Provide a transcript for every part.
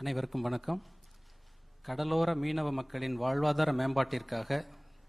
அனைவருக்கும் வணக்கம். கடலோர மீனவ மக்களின் வாழ்வாதார மேம்பாட்டிற்காக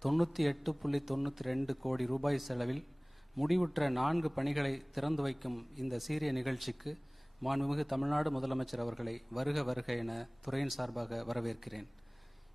தொண்ணூற்றி எட்டு புள்ளி தொண்ணூற்றி ரெண்டு கோடி ரூபாய் செலவில் முடிவுற்ற நான்கு பணிகளை திறந்து வைக்கும் இந்த சீரிய நிகழ்ச்சிக்கு மாண்புமிகு தமிழ்நாடு முதலமைச்சர் அவர்களை வருக வருக என துறையின் சார்பாக வரவேற்கிறேன்.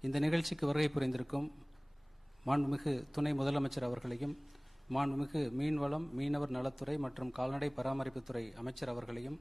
இந்த நிகழ்ச்சிக்கு வருகை புரிந்திருக்கும் மாண்புமிகு துணை முதலமைச்சர் அவர்களையும் மாண்புமிகு மீன்வளம் மீனவர் நலத்துறை மற்றும் கால்நடை பராமரிப்புத்துறை அமைச்சர் அவர்களையும்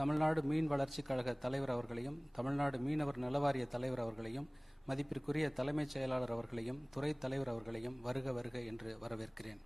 தமிழ்நாடு மீன் வளர்ச்சிக் கழக தலைவர் அவர்களையும் தமிழ்நாடு மீனவர் நலவாரிய தலைவர் அவர்களையும் மதிப்பிற்குரிய தலைமைச் செயலாளர் அவர்களையும் துறை தலைவர் அவர்களையும் வருக வருக என்று வரவேற்கிறேன்.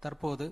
தற்போது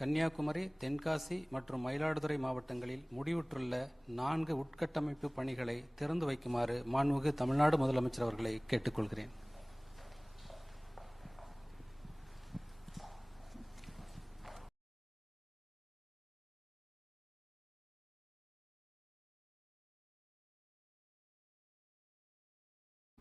கன்னியாகுமரி தென்காசி மற்றும் மயிலாடுதுறை மாவட்டங்களில் முடிவுற்றுள்ள நான்கு உட்கட்டமைப்பு பணிகளை திறந்து வைக்குமாறு மாண்புமிகு தமிழ்நாடு முதலமைச்சர் அவர்களை கேட்டுக்கொள்கிறேன்.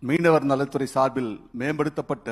மீனவர் நலத்துறை சார்பில் மேம்படுத்தப்பட்ட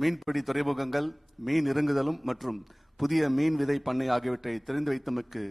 மீன்பிடி துறைமுகங்கள் மீன் இறங்குதலும் மற்றும் புதிய மீன் விதை பண்ணை ஆகியவற்றை திறந்து வைத்தமைக்கு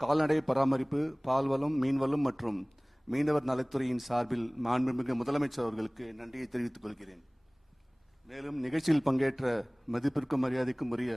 கால்நடை பராமரிப்பு பால்வளம் மீன்வளம் மற்றும் மீனவர் நலத்துறையின் சார்பில் மாண்புமிகு முதலமைச்சர் அவர்களுக்கு நன்றியை தெரிவித்துக் கொள்கிறேன். மேலும் நிகழ்ச்சியில் பங்கேற்ற மதிப்பிற்கும் மரியாதைக்கும் உரிய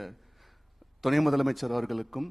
துணை முதலமைச்சர் அவர்களுக்கும்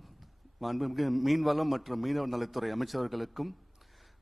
மாண்புமிகு மீன்வளம் மற்றும் மீனவர் நலத்துறை அமைச்சர்களுக்கும்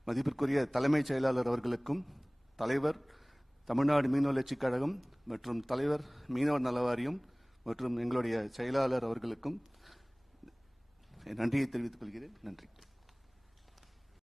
மதிப்பிற்குரிய தலைமைச் செயலாளர் அவர்களுக்கும் தலைவர் தமிழ்நாடு மீனவ வளர்ச்சிக் கழகம் மற்றும் தலைவர் மீனவர் நலவாரியம் மற்றும் எங்களுடைய செயலாளர் அவர்களுக்கும் நன்றியை தெரிவித்துக் கொள்கிறேன். நன்றி.